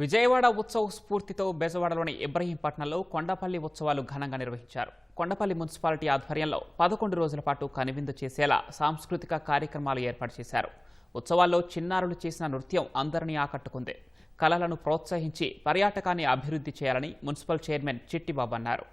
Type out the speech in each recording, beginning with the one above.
విజయవాడ ఉత్సవ స్ఫూర్తితో బెజవాడలోని ఇబ్రహీంపట్నంలో కొండపల్లి ఉత్సవాలు ఘనంగా నిర్వహించారు. కొండపల్లి మున్సిపాలిటీ ఆధ్వర్యంలో పదకొండు రోజుల పాటు కనువిందు చేసేలా సాంస్కృతిక కార్యక్రమాలు ఏర్పాటు చేశారు. ఉత్సవాల్లో చిన్నారులు చేసిన నృత్యం అందరినీ ఆకట్టుకుంది. కళలను ప్రోత్సహించి పర్యాటకాన్ని అభివృద్ధి చేయాలని మున్సిపల్ చైర్మన్ చిట్టిబాబు అన్నారు.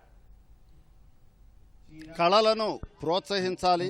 కళలను ప్రోత్సహించాలి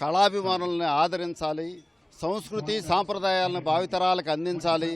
కళాభిమానులను ఆదరించాలి సంస్కృతి సాంప్రదాయాలను భావితరాలకు అందించాలి.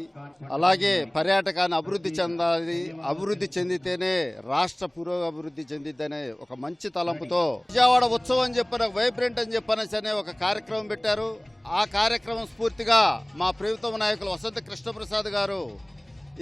అలాగే పర్యాటకాన్ని అభివృద్ధి చెందాలి అభివృద్ధి చెందితేనే రాష్ట్ర పురోభివృద్ధి చెందిద్దనే ఒక మంచి తలంపుతో విజయవాడ ఉత్సవం అని చెప్పిన వైబ్రెంట్ అని చెప్పనేసి అనే ఒక కార్యక్రమం పెట్టారు. ఆ కార్యక్రమం స్ఫూర్తిగా మా ప్రభుత్వ నాయకులు వసంత కృష్ణప్రసాద్ గారు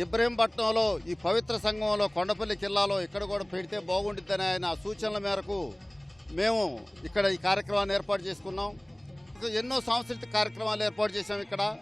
ఇబ్రహీంపట్నంలో ఈ పవిత్ర సంఘంలో కొండపల్లి జిల్లాలో ఇక్కడ కూడా పెడితే బాగుంటుందని ఆయన సూచనల మేరకు మేము ఇక్కడ ఈ కార్యక్రమాన్ని ఏర్పాటు చేసుకున్నాం. ఎన్నో సాంస్కృతిక కార్యక్రమాలు ఏర్పాటు చేశాం ఇక్కడ.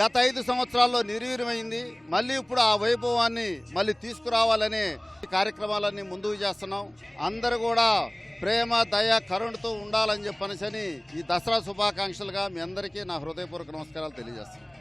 గత ఐదు సంవత్సరాల్లో నిర్వీర్యమైంది. మళ్ళీ ఇప్పుడు ఆ వైభవాన్ని మళ్ళీ తీసుకురావాలని కార్యక్రమాలన్నీ ముందుకు చేస్తున్నాం. అందరూ కూడా ప్రేమ దయ కరుణతో ఉండాలని చెప్పనసని ఈ దసరా శుభాకాంక్షలుగా మీ అందరికీ నా హృదయపూర్వక నమస్కారాలు తెలియజేస్తున్నాను.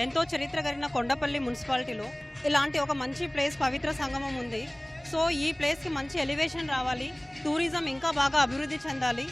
ఎంతో చరిత్ర కలిగిన కొండపల్లి మున్సిపాలిటీలో ఇలాంటి ఒక మంచి ప్లేస్ పవిత్ర సంగమం ఉంది. సో ఈ ప్లేస్కి మంచి ఎలివేషన్ రావాలి. టూరిజం ఇంకా బాగా అభివృద్ధి చెందాలి.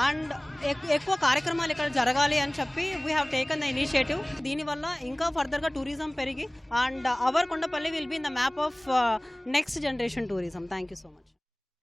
అండ్ ఎక్కువ కార్యక్రమాలు ఇక్కడ జరగాలి అని చెప్పి we have taken the initiative దీనివల్ల ఇంకా ఫర్దర్గా టూరిజం పెరిగి and our Kondapalli will be in the map of next generation tourism thank you so much